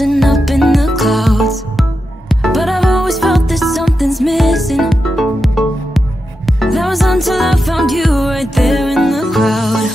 rising up in the clouds. But I've always felt that something's missing. That was until I found you right there in the crowd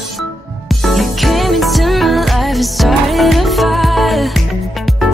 You came into my life and started a fire.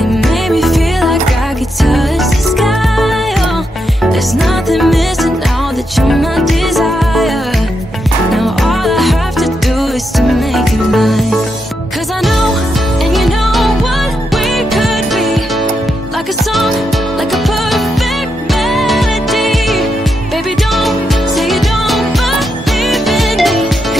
It made me feel like I could touch the sky. Oh, There's nothing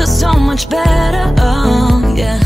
feel so much better, oh, yeah.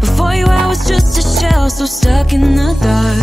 Before you I was just a shell, so stuck in the dark.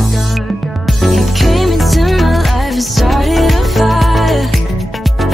You came into my life and started a fire.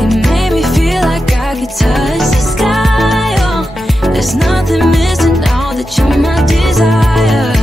It made me feel like I could touch the sky, oh. There's nothing missing now that you're my desire.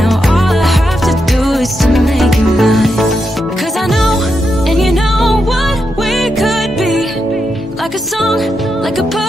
Now all I have to do is to make you mine. Cause I know, and you know what we could be. Like a song, like a poem.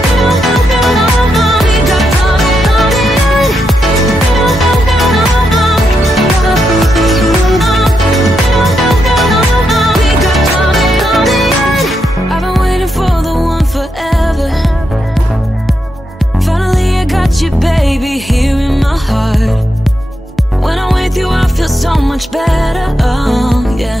own, yeah.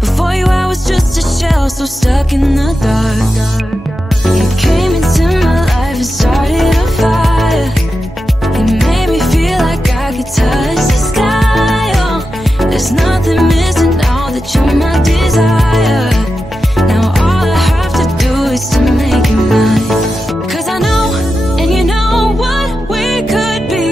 Before you I was just a shell, so stuck in the dark.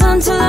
until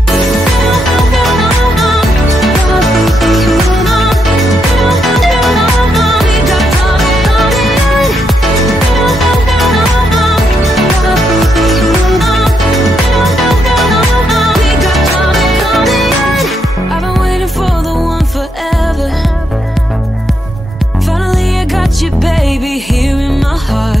baby, here in my heart.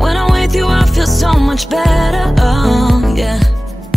When I'm with you, I feel so much better. Oh, yeah.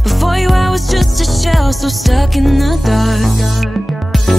Before you, I was just a shell, so stuck in the dark.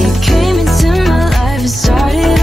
You came into my life and started.